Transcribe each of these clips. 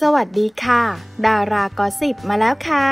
สวัสดีค่ะ ดารากอสซิปมาแล้วค่ะ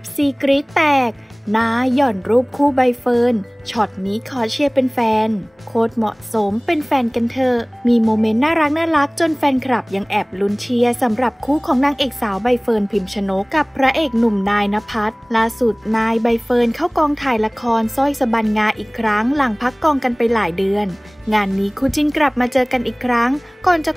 FC กรี๊ดแตก นายหย่อนรูปคู่ใบเฟิร์น ช็อตนี้ขอเชียร์เป็นแฟน โคตรเหมาะสมเป็นแฟนกันเถอะ มีโมเมนต์น่ารักน่ารักจนแฟนคลับยังแอบลุ้นเชียร์สำหรับคู่ของนางเอกสาวใบเฟิร์นพิมชนกกับพระเอกหนุ่มนายนภัสล่าสุดนายใบเฟิร์นเข้ากองถ่ายละครสร้อยสะบันงาอีกครั้งหลังพักกองกันไปหลายเดือน งานนี้คู่จิ้นกลับมาเจอกันอีกครั้ง ก่อนจะ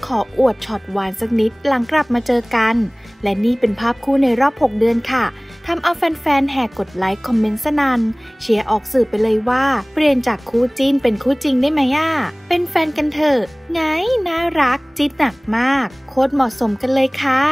ขออวดช็อตหวานสักนิดหลังกลับมาเจอกัน และนี่เป็นภาพคู่ในรอบ 6 เดือนค่ะ ทำเอาแฟนๆแห่กดไลค์คอมเมนต์สนั่นเชียร์ออกสื่อไปเลยว่า เปลี่ยนจากคู่จิ้นเป็นคู่จริงได้ไหมอะเป็นแฟนกันเถอะ ไงน่ารักจิ้นหนักมาก โคตรเหมาะสมกันเลยค่ะ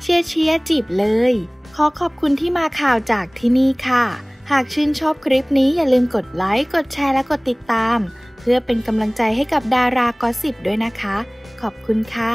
เชียร์เชียร์จีบเลย ขอขอบคุณที่มาข่าวจากที่นี่ค่ะ หากชื่นชอบคลิปนี้อย่าลืมกดไลค์กดแชร์และกดติดตาม เพื่อเป็นกำลังใจให้กับดารากอสิบด้วยนะคะ ขอบคุณค่ะ